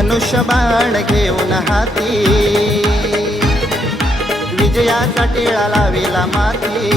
धनुष्य बाण घेऊन हाती. विजयाचा टिळा लाविला माती.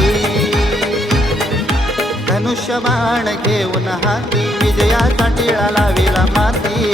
धनुष्य बाण घेऊन हाती. विजयाचा टिळा लाविला माती.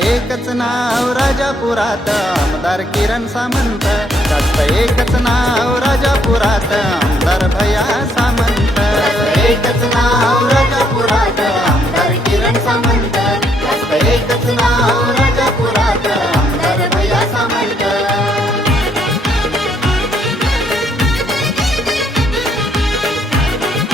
एकच नाव राजापुरात आमदार किरण सामंत. त्याचं एकच नाव राजापुरात आमदार भया सामंत.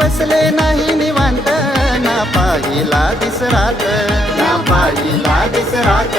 बसले नाही निवांत. ना पाहिला दिसरात. ना पाहिला दिसरात.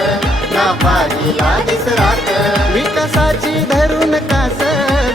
ना पाहिला दिसरात. विकासाची धरून कास.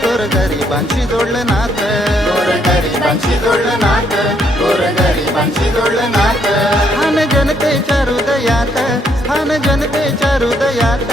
गोरगरिबांशी जोडलं नात. गोरगरिबांशी जोडलं नात. गोरगरिबांशी जोडलं नात. स्थान जनतेच्या हृदयात. स्थान जनतेच्या हृदयात.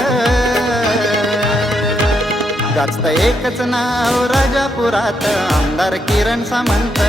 जास्त एकच नाव राजापुरात. आमदार किरण सामंत.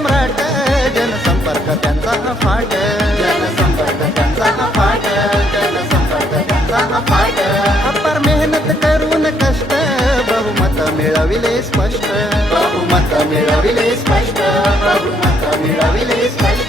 सम्राट जनसंपर्क त्यांचा हा फाट जनसंपर्क त्यांचा हा फाट जनसंपर्क त्यांचा हा फाट. अपार मेहनत करून कष्ट बहुमत मिळविले स्पष्ट. बहुमत मिळविले स्पष्ट बहुमत मिळविले स्पष्ट.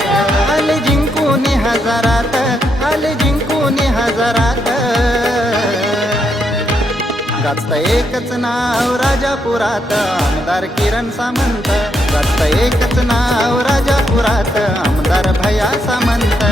जास्त एकच नाव राजापुरात. आमदार किरण सामंत. जास्त एकच नाव राजापुरात. आमदार भया सामंत.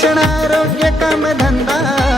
शिक्षण आरोग्य काम धंदा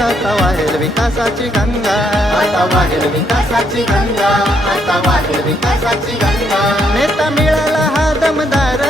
आता वाहेल विकासाची गंगा. आता वाहेल विकासाची गंगा आता वाहेल विकासाची गंगा. नेता मिळाला हा दमदार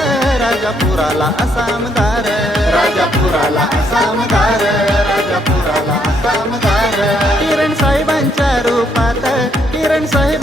राजापुराला असामदार राजापुराला असामदार राजापुराला असामदार किरण साहेबांच्या रूपात किरण साहेबांच्या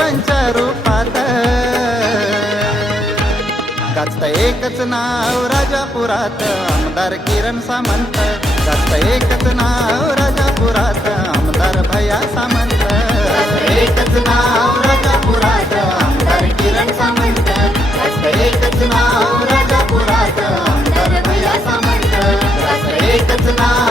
एकच नाव राजापुरात. आमदार किरण सामंत. जास्त एक